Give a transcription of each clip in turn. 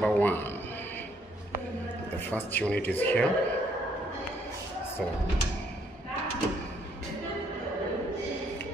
number one. The first unit is here. So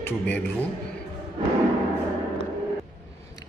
two bedroom.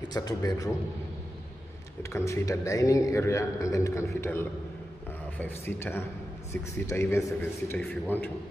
It's a two bedroom. It can fit a dining area and then it can fit a uh, five seater six seater even seven seater if you want to.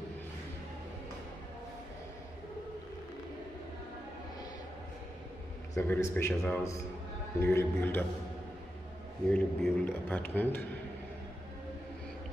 It's a very spacious house newly built up newly built apartment.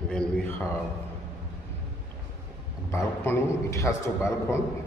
Then we have a balcony. It has two balcony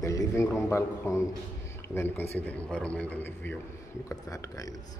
the living room balcony. Then you can see the environment and the view. Look at that guys.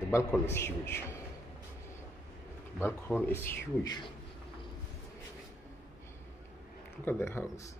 The balcony is huge. Balcony is huge. Look at the house.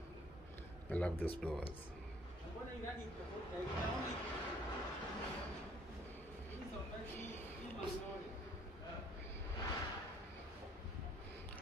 I love these doors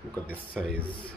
look at the size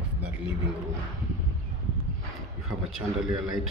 of that living room. You have a chandelier light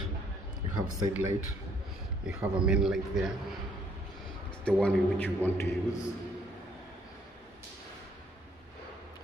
you have side light you have a main light there. It's the one which you want to use.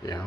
Yeah.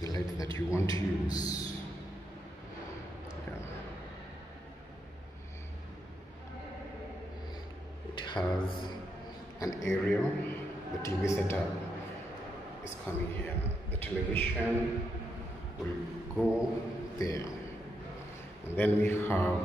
The light that you want to use yeah it has an aerial the tv setup is coming here. The television will go there. And then we have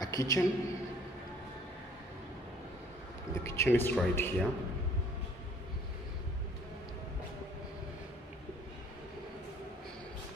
a kitchen. The kitchen is right here.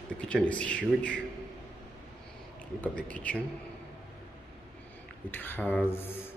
The kitchen is huge look at the kitchen. It has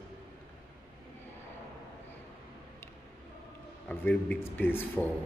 a very big space for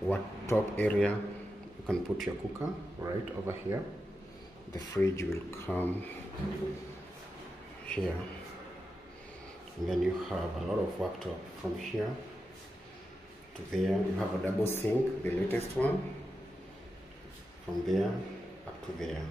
what top area. You can put your cooker right over here. The fridge will come here. And then you have a lot of worktop from here to there. You have a double sink the latest one from there there.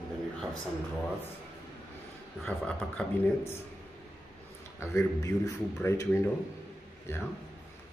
And then you have some drawers. You have upper cabinets. A very beautiful bright window. Yeah.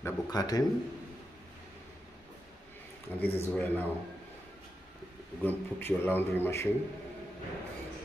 Double curtain. And this is where now you're going to put your laundry machine.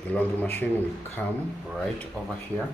The laundry machine will come right over here.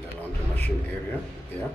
The laundry machine area there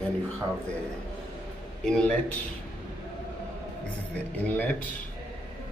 then you have the inlet this is the inlet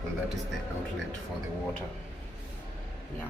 and that is the outlet for the water. Yeah.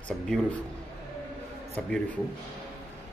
It's a beautiful it's a beautiful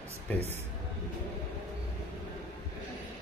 space.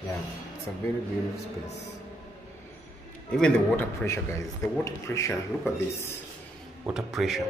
Yeah it's a very beautiful space. Even the water pressure guys the water pressure look at this. Water pressure.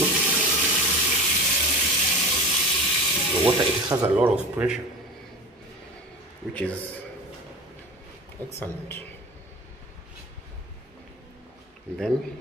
Look. the water it has a lot of pressure which is excellent. And then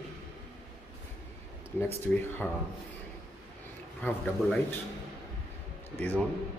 next we have have double light this one.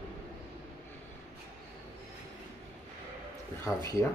We have here.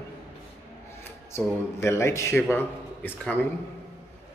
So the light shaver is coming.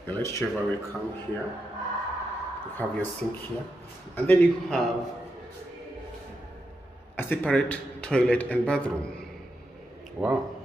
The light shaver will come here. You have your sink here. And then you have a separate toilet and bathroom. Wow.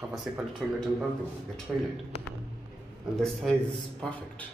Have a separate toilet and bathroom. The toilet. And the size is perfect.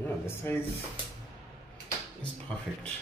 Yeah the size is perfect.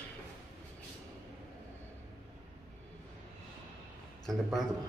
And the bathroom.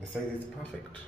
The size is perfect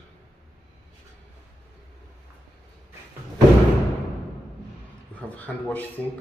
have hand wash sink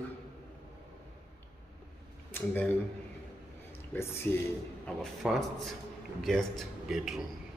and then let's see our first guest bedroom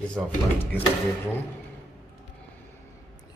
this is our first guest bedroom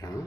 yeah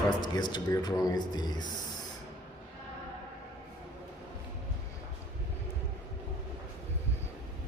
first guest bedroom is this.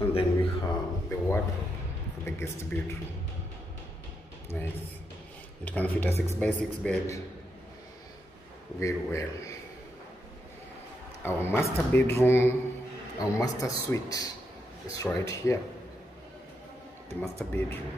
And then we have the wardrobe for the guest bedroom. Nice. It can fit a 6 by 6 bed very well. Our master bedroom, our master suite is right here. The master bedroom.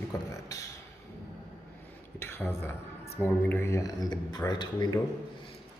Look at that. It has a small window here and the bright window.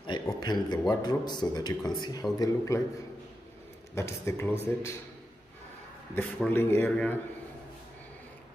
I opened the wardrobe so that you can see how they look like. That is the closet. The folding area.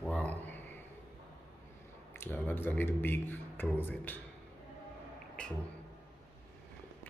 Wow. Yeah, that is a very big closet. True.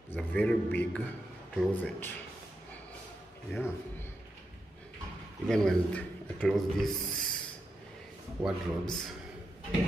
It's a very big closet. Yeah. Even when I close these wardrobes, you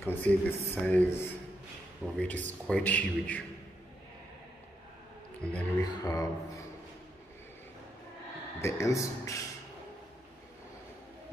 can see the size of it is quite huge. And then we have the ensuite.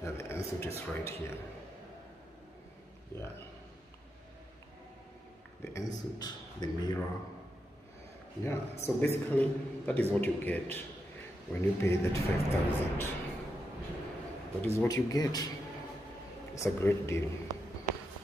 Yeah, the ensuite is right here. Yeah. The ensuite, the mirror. Yeah, so basically that is what you get when you pay that 5,000. That is what you get. It's a great deal,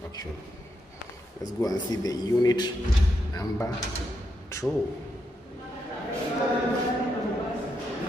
actually. Let's go and see the unit number two.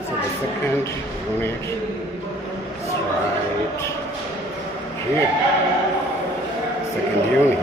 So the second unit is right here. Second unit.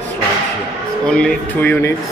It's only two units.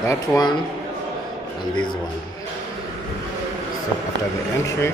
That one and this one. So after the entry,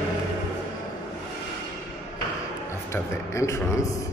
after the entrance,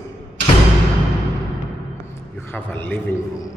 you have a living room.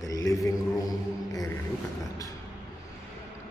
The living room area. Look at that.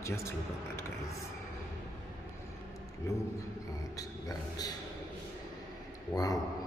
Just look at that, guys. Look at that. Wow.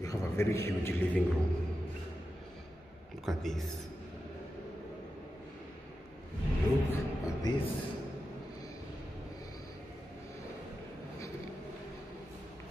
You have a very huge living room. Look at this. Look at this.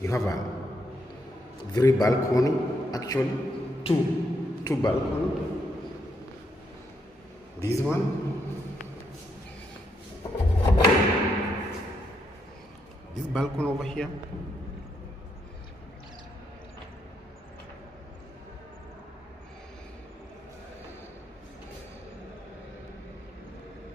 You have a three balcony, actually two, two balcony. This one, this balcony over here.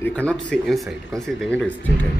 You cannot see inside. You can see the window is tinted.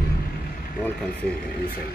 No one can see the inside.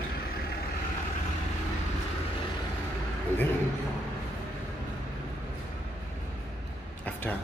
And then, after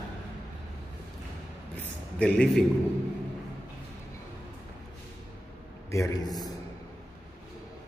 the living room, there is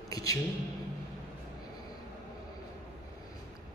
kitchen.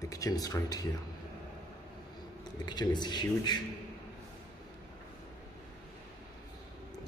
The kitchen is right here. The kitchen is huge.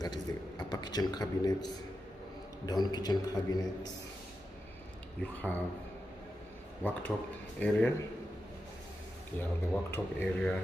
That is the upper kitchen cabinets down kitchen cabinets you have worktop area. Yeah the worktop area.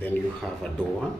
Then you have a door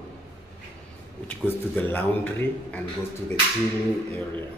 which goes to the laundry and goes to the cleaning area.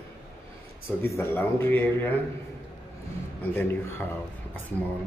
So this is the laundry area. And then you have a small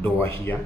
door here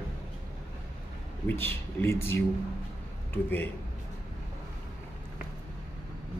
which leads you to the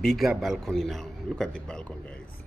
bigger balcony now. Look at the balcony guys.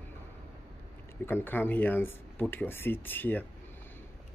You can come here and put your seat here.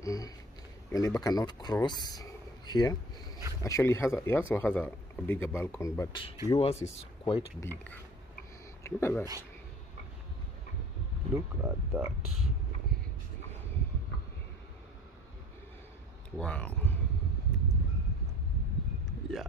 Mm. your neighbor cannot cross here. Actually has a, he also has a, a bigger balcony but yours is quite big. Look at that. Look at that. Wow yeah.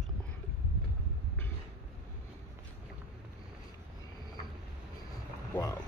Wow.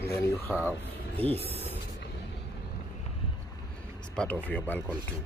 And then you have this. It's part of your balcony too.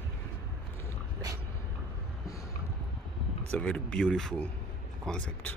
It's a very beautiful concept.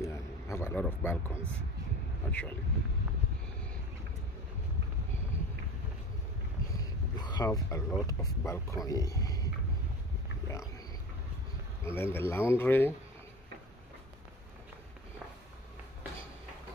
Yeah have a lot of balconies actually you have a lot of balcony. Yeah. And then the laundry.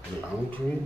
The laundry.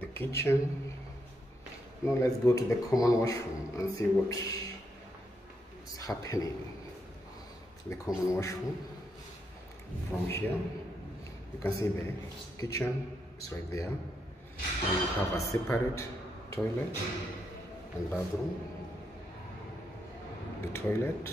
The kitchen. Now let's go to the common washroom and see what is happening the common washroom from here. You can see the kitchen is right there. And you have a separate toilet and bathroom the toilet.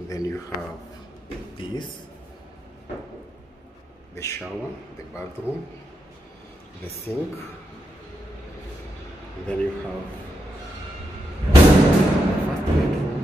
Then you have this the shower the bathroom the sink. Then you have the first bedroom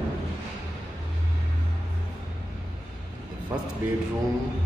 the first bedroom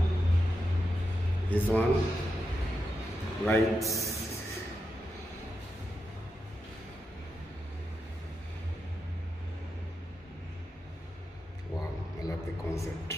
this one lights wow i love the concept.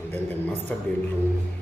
And then the master bedroom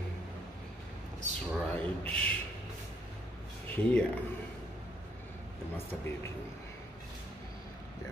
is right here. The master bedroom. Yeah.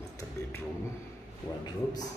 Master bedroom wardrobes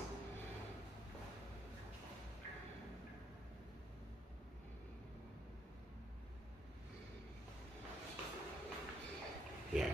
yeah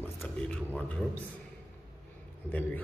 master bedroom wardrobes and then we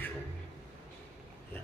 the yeah.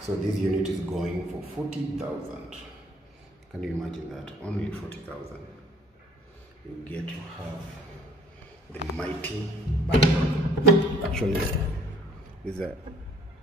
So this unit is going for 40,000 can you imagine that? Only 40,000 you get to have the mighty actually this is a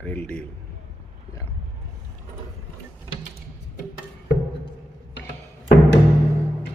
real deal. Yeah.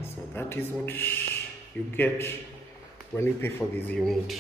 So that is what you get when you pay for this unit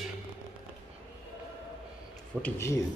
40 G's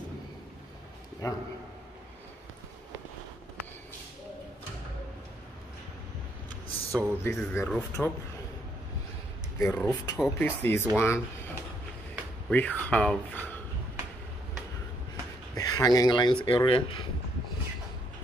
yeah so this is the rooftop. The rooftop is this one. We have the hanging lines area.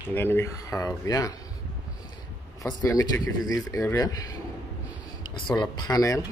And then we have yeah. First let me take you to this area. A solar panel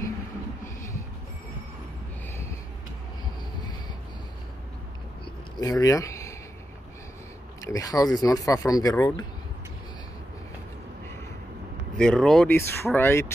area. The house is not far from the road. The road is right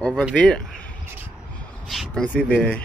over there. You can see the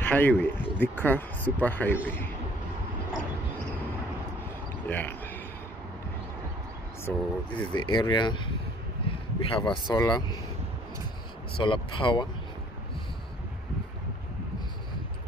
highway Thika super highway. Yeah. So this is the area. We have a solar solar power.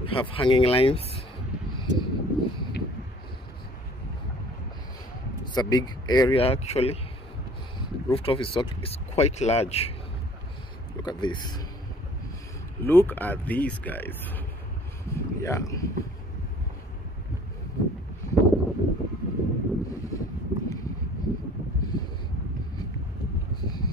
We have hanging lines it's a big area actually. Rooftop is, is quite large. Look at this. Look at these guys. Yeah.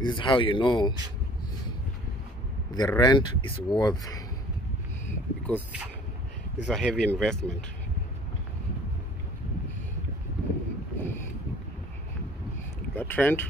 This is how you know the rent is worth because it's a heavy investment that rent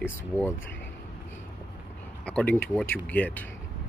is worth according to what you get.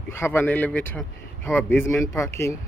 You have an elevator you have a basement parking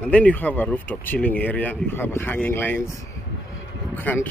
and then you have a rooftop chilling area you have hanging lines. You can't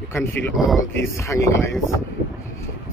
you can feel all these hanging lines.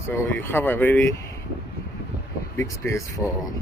So you have a very big space for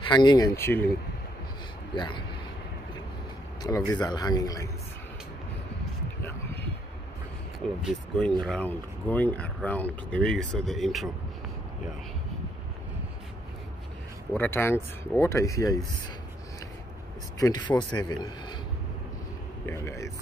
hanging and chilling. Yeah. All of these are hanging lines all of this going around going around the way you saw the intro. Yeah. Water tanks water is here is it's 24 7 yeah guys.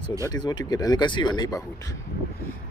So that is what you get. And you can see your neighborhood.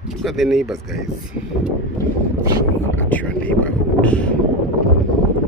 Look at the neighbors guys. Look at your neighborhood.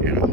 Yeah.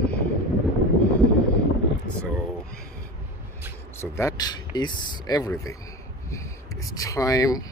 So so that is everything it's time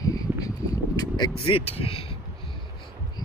to exit.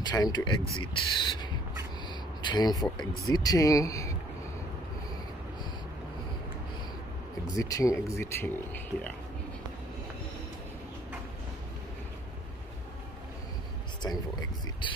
Time to exit. Time for exiting. Exiting exiting. Here it's time for exit.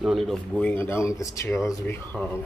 No need of going down the stairs. We have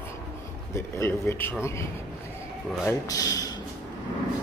the elevator right.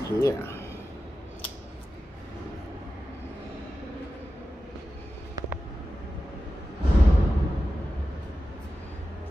Here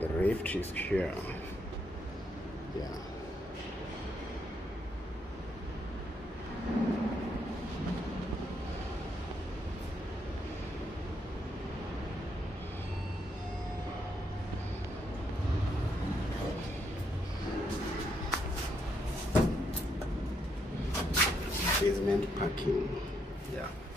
the rift is here. Yeah